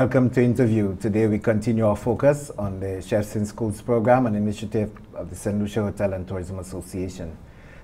Welcome to Interview. Today we continue our focus on the Chefs in Schools program, an initiative of the St. Lucia Hotel and Tourism Association.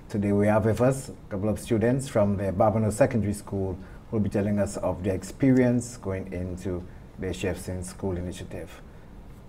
Today we have with us a couple of students from the Babonneau Secondary School who will be telling us of their experience going into the Chefs in School initiative.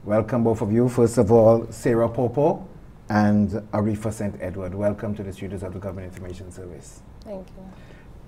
Welcome both of you. First of all, Sarah Popo and Arifa St. Edward. Welcome to the studios of the Government Information Service. Thank you.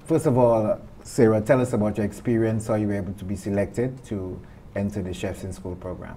First of all, Sarah, tell us about your experience, how you were able to be selected to enter the Chefs in School program.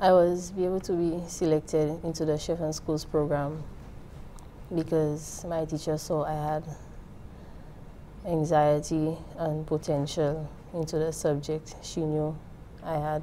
I was be able to be selected into the Chef in Schools program because my teacher saw I had anxiety and potential into the subject. She knew I had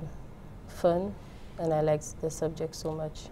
fun and I liked the subject so much.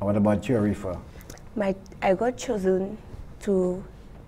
What about you, Arifa? My, I got chosen to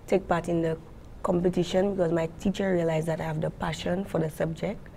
take part in the competition because my teacher realized that I have the passion for the subject.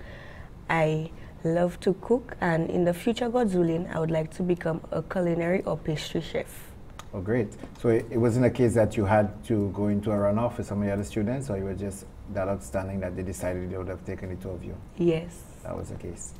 I love to cook and in the future, God's willing, I would like to become a culinary or pastry chef. Oh, great. So it, it wasn't a case that you had to go into a runoff with some of the other students, or you were just that outstanding that they decided they would have taken the two of you? Yes. That was the case.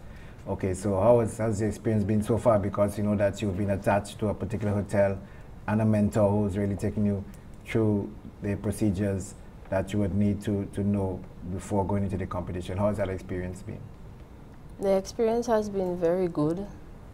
Okay, so how has, has the experience been so far? Because you know that you've been attached to a particular hotel and a mentor who's really taking you through the procedures that you would need to, to know before going into the competition. How has that experience been? The experience has been very good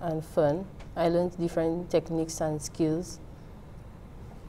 and fun. I learned different techniques and skills.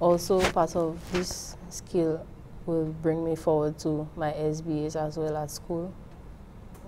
Also, part of this skill will bring me forward to my SBAs as well at school.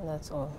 And that's all.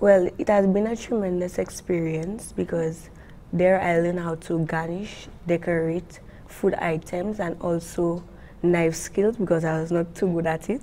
Well, it has been a tremendous experience because there I learned how to garnish, decorate food items and also knife skills because I was not too good at it.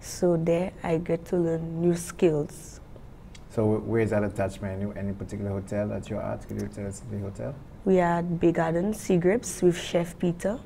So there I get to learn new skills. So where is that attachment? Any, any particular hotel that you're at? Could you tell us the hotel? We are at Bay Garden Sea Grapes with Chef Peter,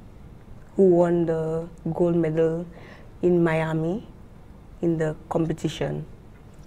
who won the gold medal in Miami in the competition.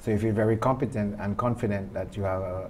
So you feel very competent and confident that you have a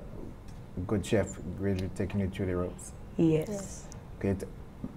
good chef really taking you through the ropes? Yes. Yes. Okay.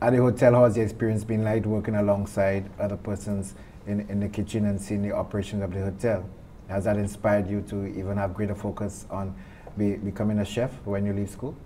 At the hotel, how's the experience been like working alongside other persons in, in the kitchen and seeing the operations of the hotel? Has that inspired you to even have greater focus on be, becoming a chef when you leave school?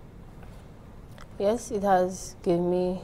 Yes, it has given me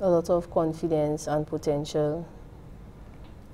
a lot of confidence and potential.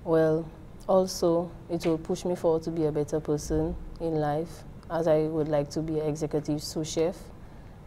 Well, also, it will push me forward to be a better person in life, as I would like to be an executive sous chef.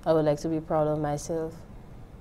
I would like to be proud of myself.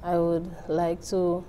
I would like to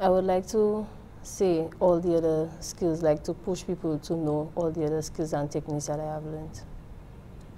I would like to say all the other skills, like to push people to know all the other skills and techniques that I have learned.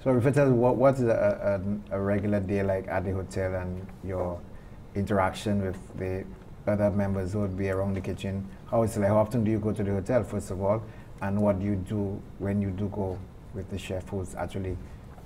So if what, what is a, a, a regular day like at the hotel and your interaction with the other members who would be around the kitchen, how is it like? How often do you go to the hotel, first of all? And what do you do when you do go with the chef who's actually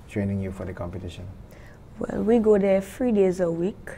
training you for the competition? Well, we go there three days a week.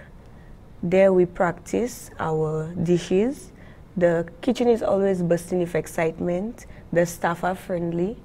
There we practice our dishes. The kitchen is always bursting with excitement. The staff are friendly.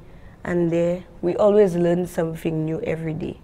And there we always learn something new every day.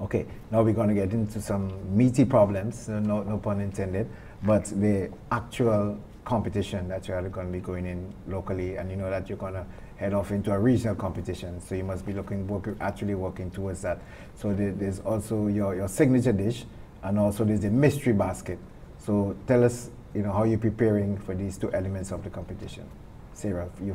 Okay, now we're going to get into some meaty problems, no, no, pun intended, but the actual competition that you're going to be going in locally, and you know that you're going to head off into a regional competition, so you must be looking, work, actually working towards that. So there, there's also your, your signature dish, and also there's the mystery basket. So tell us, you know, how you're preparing for these two elements of the competition. Sarah, you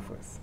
first.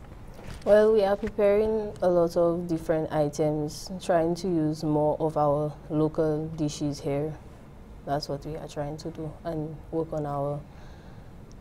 Well, we are preparing a lot of different items, trying to use more of our local dishes here. That's what we are trying to do and work on our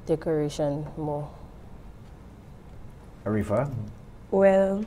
decoration more. Arifa? Well,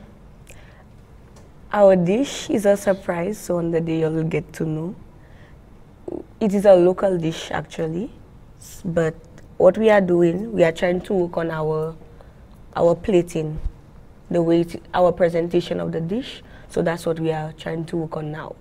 our dish is a surprise, so on the day you'll get to know. It is a local dish actually, but what we are doing, we are trying to work on our our plating, the way it, our presentation of the dish. So that's what we are trying to work on now.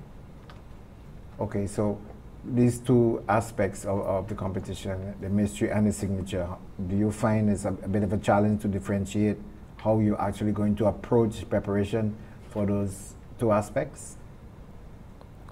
Okay, so these two aspects of, of the competition, the mystery and the signature, do you find it's a, a bit of a challenge to differentiate how you're actually going to approach preparation for those two aspects?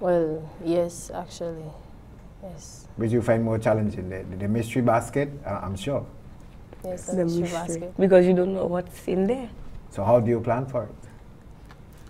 Well, yes, actually, yes. Which you find more challenging, the, the mystery basket, uh, I'm sure. Yes, the mystery mystery. basket. Because you don't know what's in there. So how do you plan for it?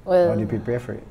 Well, how do you prepare for it?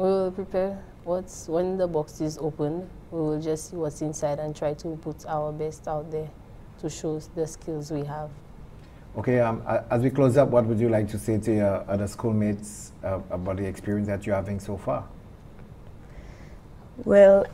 we will prepare what's when the box is opened. We will just see what's inside and try to put our best out there to show the skills we have. Okay, um, as we close up, what would you like to say to your other schoolmates uh, about the experience that you're having so far? Well,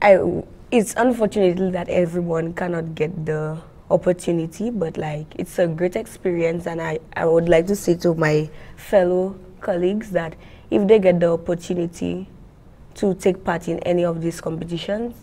I, it's unfortunately that everyone cannot get the opportunity, but like it's a great experience, and I, I would like to say to my fellow colleagues that if they get the opportunity to take part in any of these competitions,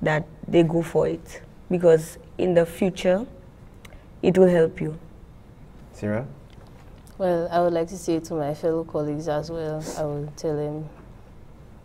that they go for it because in the future it will help you. Sarah? Well, I would like to say to my fellow colleagues as well, I will tell them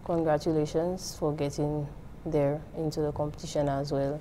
congratulations for getting there into the competition as well.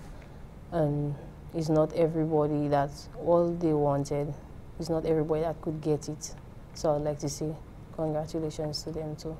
And it's not everybody that's all they wanted. It's not everybody that could get it. So I'd like to say congratulations to them too.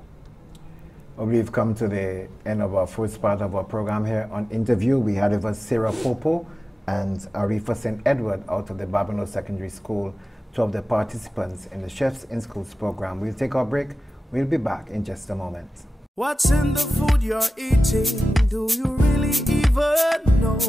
We've come to the end of our first part of our program here on interview. We had with us Sarah Popo and Arifa St. Edward out of the Babonneau Secondary School, two of the participants in the Chefs in Schools program. We'll take our break. We'll be back in just a moment. What's in the food you're eating? Do you really even know?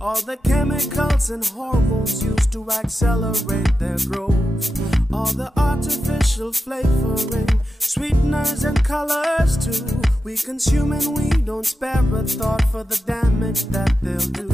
All the chemicals and hormones used to accelerate their growth. All the artificial flavoring, sweeteners and colors too. We consume and we don't spare a thought for the damage that they'll do.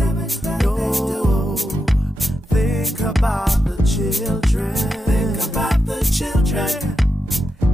No, think about the children. Think about the children.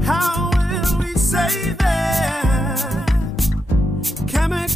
How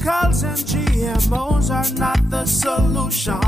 Chemicals and GMOs are not the solution.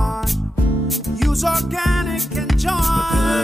Use organic and join.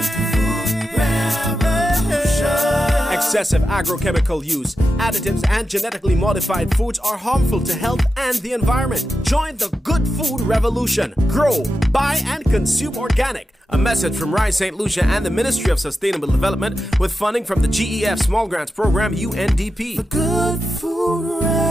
Excessive agrochemical use, additives, and genetically modified foods are harmful to health and the environment. Join the good food revolution. Grow, buy, and consume organic. A message from Rise St. Lucia and the Ministry of Sustainable Development with funding from the GEF Small Grants Program UNDP. Good food revolution.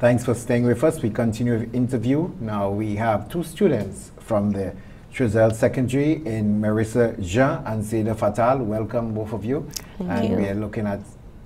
Thanks for staying with us. We continue with interview. Now we have two students from the Choiseul Secondary in Marissa Jean and Zeda Fatal. Welcome, both of you. and you. we are looking at,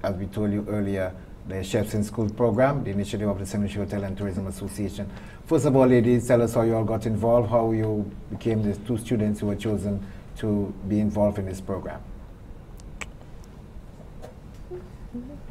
as we told you earlier, the Chefs in School program, the initiative of the Cemetery Hotel and Tourism Association. First of all, ladies, tell us how you all got involved, how you became the two students who were chosen to be involved in this program.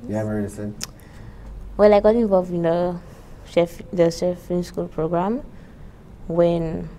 Yeah, Marissa. Well, I got involved in the chef the chef in school program when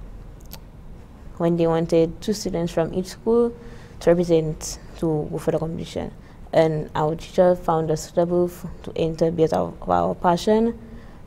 when they wanted two students from each school to represent to go for the competition, and our teacher found us suitable f- to enter because of our passion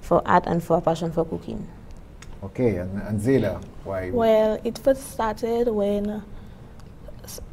for art and for our passion for cooking. Okay, and, and Zeda, why? Well, it first started when uh, s-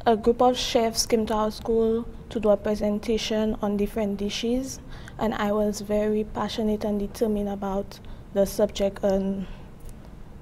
a group of chefs came to our school to do a presentation on different dishes, and I was very passionate and determined about the subject and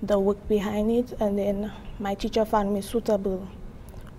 the work behind it, and then my teacher found me suitable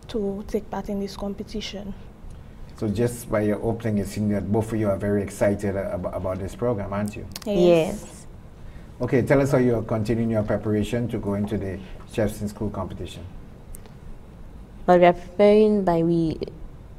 to take part in this competition. So just by your opening, it seems that both of you are very excited about, about this program, aren't you? Yes. Okay, tell us how you are continuing your preparation to go into the Chefs in School competition. But we are preparing by we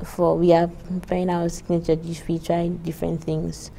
for we are preparing our signature dish. We try different things.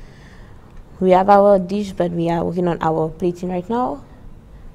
We have our dish, but we are working on our plating right now.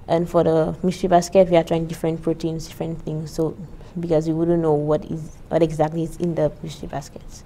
And for the mystery basket, we are trying different proteins, different things. So because we wouldn't know what is what exactly is in the mystery baskets.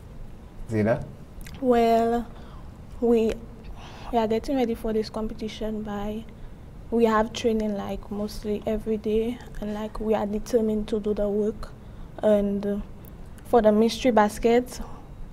Zeda? Well, we we are getting ready for this competition by we have training like mostly every day and like we are determined to do the work and uh, for the mystery basket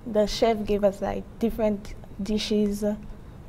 the chef gave us like different dishes uh,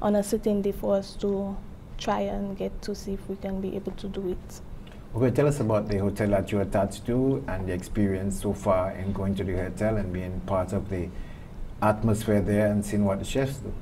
on a certain day for us to try and get to see if we can be able to do it Okay, tell us about the hotel that you're attached to and the experience so far in going to the hotel and being part of the atmosphere there and seeing what the chefs do.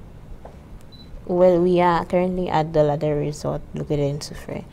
Well, we are currently at the Ladera Resort located in Soufriere.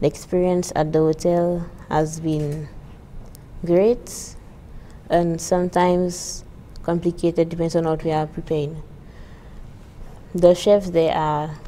The experience at the hotel has been great and sometimes complicated depends on what we are preparing. The chefs they are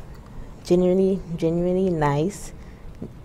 genuinely genuinely nice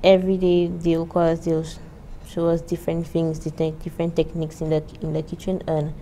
every day they'll call us, they'll show us different things, different techniques in the in the kitchen, and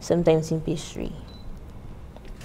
sometimes in pastry.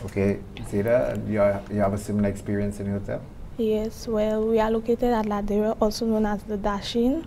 Okay, Zeda, you, are, you have a similar experience in the hotel? Yes, well, we are located at Ladera, also known as the Dasheene,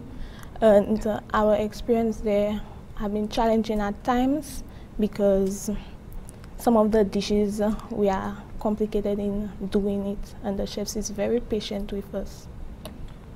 and uh, our experience there have been challenging at times because some of the dishes uh, we are complicated in doing it, and the chefs is very patient with us.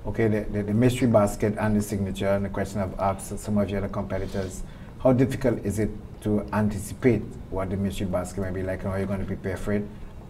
Okay, the, the, the, mystery basket and the signature, and the question I've asked some of your other competitors, how difficult is it to anticipate what the mystery basket might be like and how you're going to prepare for it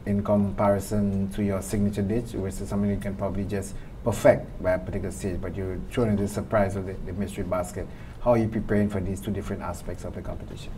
in comparison to your signature dish, which is something you can probably just perfect by a particular stage, but you're thrown into the surprise of the, the mystery basket. How are you preparing for these two different aspects of the competition?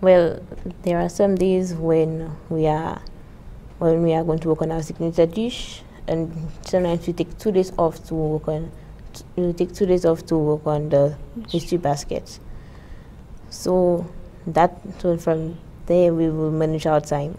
Well, there are some days when we are when we are going to work on our signature dish, and sometimes we take two days off to work on. We take two days off to work on the mystery baskets. So that so from there we will manage our time.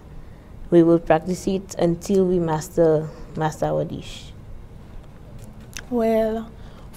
We will practice it until we master master our dish. Well,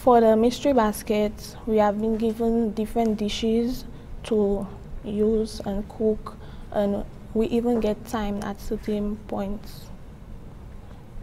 for the mystery basket, we have been given different dishes to use and cook, and we even get time at certain points.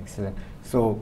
Excellent. So,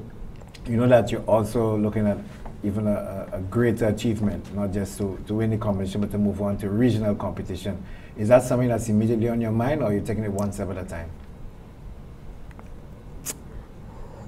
you know that you're also looking at even a, a, greater achievement, not just to, to win the competition, but to move on to regional competition. Is that something that's immediately on your mind, or are you taking it one step at a time?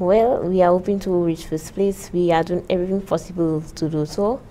Well, we are hoping to reach first place. We are doing everything possible to do so.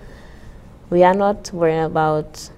We are not worrying about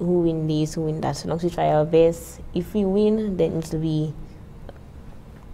who win this, who win that. So long as we try our best. If we win, then it will be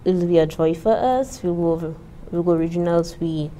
it will be a joy for us. We'll go we'll go regionals. We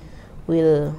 will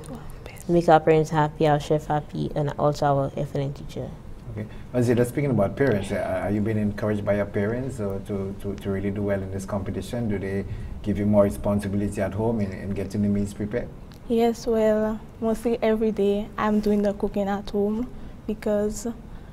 make our parents happy, our chef happy, and also our FNN teacher. Okay. Azida, speaking about parents, uh, are you being encouraged by your parents uh, to, to, to really do well in this competition? Do they give you more responsibility at home in, in getting the meals prepared? Yes, well, mostly every day I'm doing the cooking at home because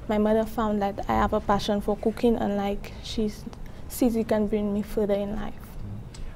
my mother found that I have a passion for cooking and like she sees it can bring me further in life.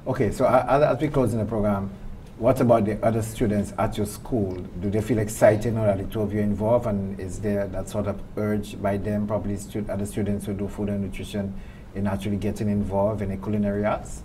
Okay, so uh, as we close in the program, what about the other students at your school? Do they feel excited now that the two of you are involved and is there that sort of urge by them, probably stu other students who do food and nutrition, in actually getting involved in the culinary arts?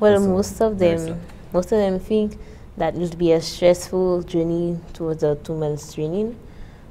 Well, most of them, most of them think that it will be a stressful journey towards a two months training.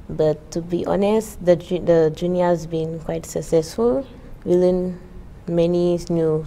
But to be honest, the, the journey has been quite successful. We learn many new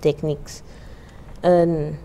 techniques. And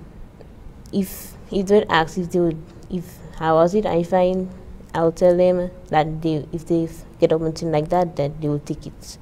if if they ask if they would if how was it I find I'll tell them that they if they get something like that that they will take it.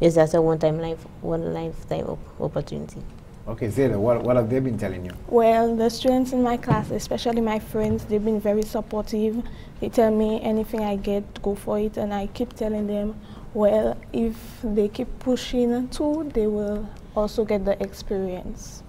Yes, that's a one time life one lifetime op opportunity. Okay, Zeda, what, what have they been telling you? Well, the students in my class, especially my friends, they've been very supportive. They tell me anything I get, go for it, and I keep telling them, well, if they keep pushing too, they will also get the experience.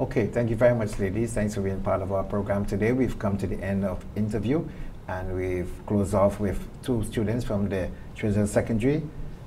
Okay, thank you very much, ladies. Thanks for being part of our program today. We've come to the end of interview, and we've closed off with two students from the Choiseul Secondary,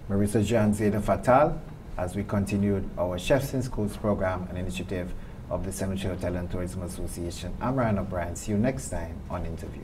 Marissa Jean Zeda Fatal, as we continued our Chefs in Schools program, an initiative of the Cemetery Hotel and Tourism Association. I'm Ryan O'Brien. See you next time on Interview.